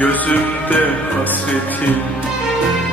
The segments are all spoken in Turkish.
Gözümde hasretim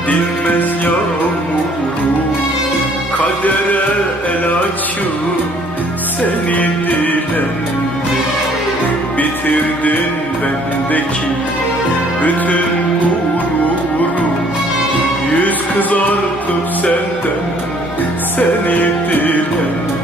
dinmez yağmuru. Kadere el açıp seni dilendim Bitirdin bendeki bütün gururu. Yüz kızartıp senden seni dilendim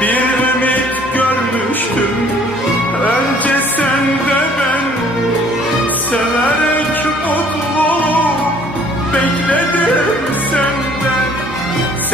Bir ümit görmüştüm önce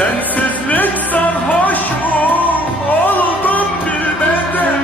Sensizlik sarhoşu oldum bilmeden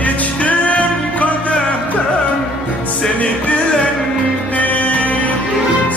İçtiğim kadehten seni dilendim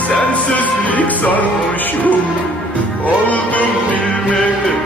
Sensizlik sarhoşu oldum bilmeden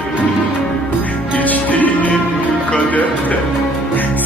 İçtiğim kadehten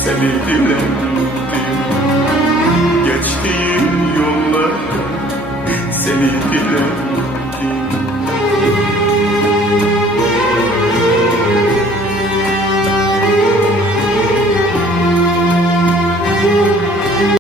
seni dilendim Geçtiğim yollarda seni dilerim